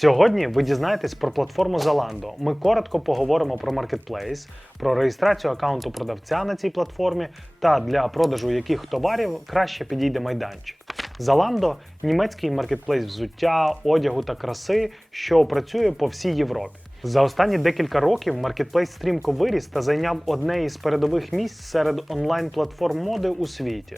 Сьогодні ви дізнаєтесь про платформу Zalando. Ми коротко поговоримо про маркетплейс, про реєстрацію аккаунту продавця на цій платформі та для продажу яких товарів краще підійде майданчик. Zalando – німецький маркетплейс взуття, одягу та краси, що працює по всій Європі. За останні декілька років маркетплейс стрімко виріс та зайняв одне із передових місць серед онлайн-платформ моди у світі.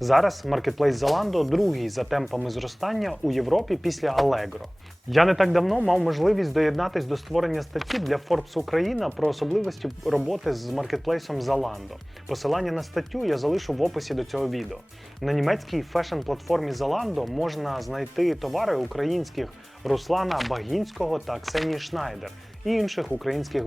Зараз маркетплейс Zalando другий за темпами зростання у Європі після Allegro. Я не так давно мав можливість доєднатись до створення статті для Forbes Україна про особливості роботи з маркетплейсом Zalando. Посилання на статтю я залишу в описі до цього відео. На німецькій фешн-платформі Zalando можна знайти товари українських Руслана Багінського та Ксенії Шнайдер і інших українських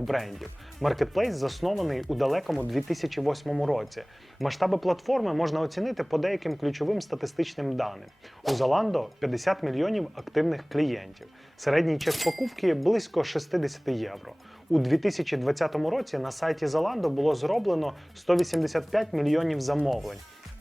брендів. Маркетплейс заснований у далекому 2008 році. Масштаби платформи можна оцінити по деяким ключовим статистичним даним. У Zalando 50 мільйонів активних клієнтів. Середній чек покупки близько 60 євро. У 2020 році на сайті Zalando було зроблено 185 мільйонів замовлень.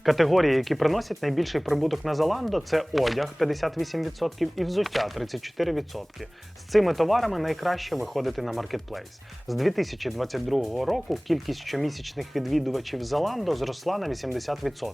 Категорії, які приносять найбільший прибуток на Zalando, це одяг 58% і взуття 34%. З цими товарами найкраще виходити на маркетплейс. З 2022 року кількість щомісячних відвідувачів Zalando зросла на 80%.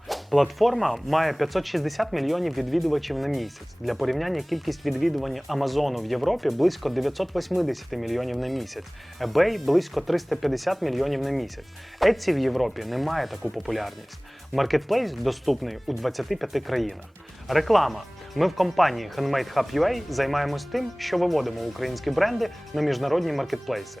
Платформа має 560 мільйонів відвідувачів на місяць. Для порівняння кількість відвідування Амазону в Європі близько 980 мільйонів на місяць, eBay близько 350 мільйонів на місяць. Etsy в Європі не має таку популярність. Маркетплейс доступний у 25 країнах. Реклама. Ми в компанії Handmade Hub UA займаємось тим, що виводимо українські бренди на міжнародні маркетплейси.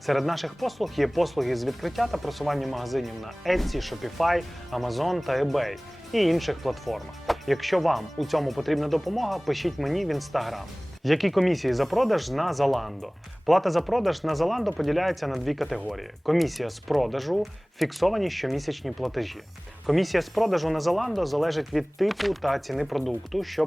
Серед наших послуг є послуги з відкриття та просування магазинів на Etsy, Shopify, Amazon та eBay і інших платформах. Якщо вам у цьому потрібна допомога, пишіть мені в Instagram. Які комісії за продаж на Zalando? Плата за продаж на Zalando поділяється на дві категорії: комісія з продажу, фіксовані щомісячні платежі. Комісія з продажу на Zalando залежить від типу та ціни продукту, що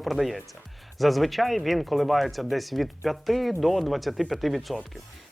продається. Зазвичай він коливається десь від 5 до 25%.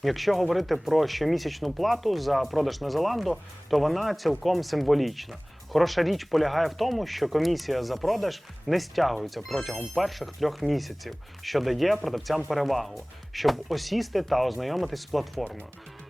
Якщо говорити про щомісячну плату за продаж на Zalando, то вона цілком символічна. Хороша річ полягає в тому, що комісія за продаж не стягується протягом перших трьох місяців, що дає продавцям перевагу, щоб осісти та ознайомитись з платформою.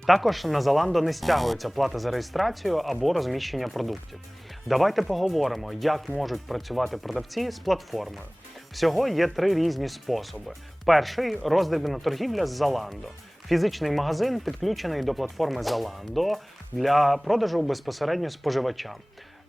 Також на Zalando не стягується плата за реєстрацію або розміщення продуктів. Давайте поговоримо, як можуть працювати продавці з платформою. Всього є три різні способи. Перший роздрібна торгівля з Zalando. Фізичний магазин підключений до платформи Zalando для продажу безпосередньо споживачам.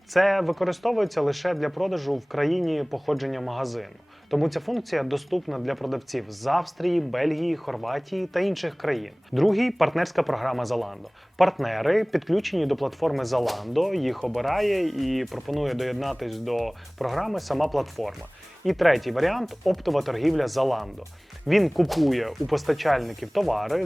Це використовується лише для продажу в країні походження магазину. Тому ця функція доступна для продавців з Австрії, Бельгії, Хорватії та інших країн. Другий партнерська програма Zalando. Партнери підключені до платформи Zalando, їх обирає і пропонує доєднатись до програми сама платформа. І третій варіант оптова торгівля Zalando. Він купує у постачальників товари,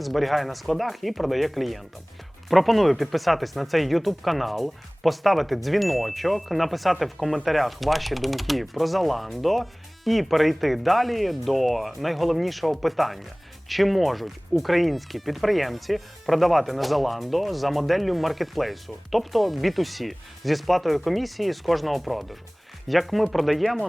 зберігає на складах і продає клієнтам. Пропоную підписатись на цей YouTube канал, поставити дзвіночок, написати в коментарях ваші думки про Zalando і перейти далі до найголовнішого питання: чи можуть українські підприємці продавати на Zalando за моделлю маркетплейсу, тобто B2C, зі сплатою комісії з кожного продажу? Як ми продаємо,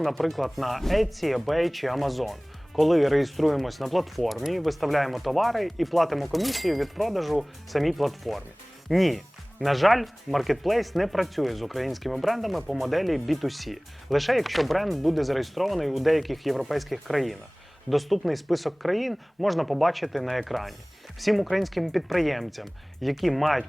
наприклад, на Etsy, eBay чи Amazon коли реєструємось на платформі, виставляємо товари і платимо комісію від продажу самій платформі. Ні. На жаль, маркетплейс не працює з українськими брендами по моделі B2C, лише якщо бренд буде зареєстрований у деяких європейських країнах. Доступний список країн можна побачити на екрані. Всім українським підприємцям, які мають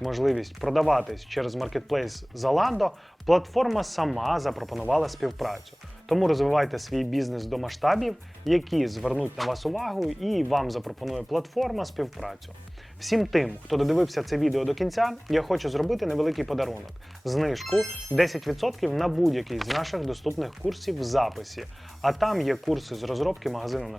можливість продаватись через маркетплейс Zalando, платформа сама запропонувала співпрацю. Тому розвивайте свій бізнес до масштабів, які звернуть на вас увагу, і вам запропонує платформа співпрацю. Всім тим, хто додивився це відео до кінця, я хочу зробити невеликий подарунок. Знижку 10% на будь-який з наших доступних курсів в записі. А там є курси з розробки магазину на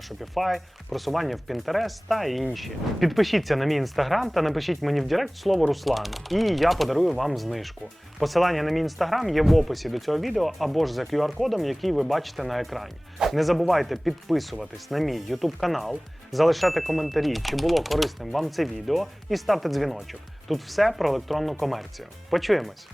Shopify, просування в Pinterest та інші. Підпишіться на мій інстаграм та напишіть мені в Директ слово Руслан, і я подарую вам знижку. Посилання на мій інстаграм є в описі до цього відео або ж за QR-кодом, який ви бачите на екрані. Не забувайте підписуватись на мій YouTube канал, залишати коментарі, чи було корисним вам це відео, і ставте дзвіночок. Тут все про електронну комерцію. Почуємось!